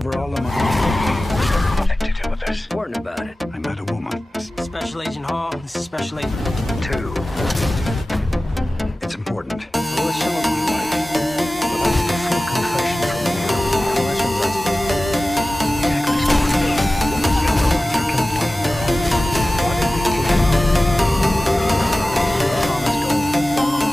for all of my... Nothing to do with this. Warn about it. I met a woman. Special Agent Hall, this is Special Agent. Two.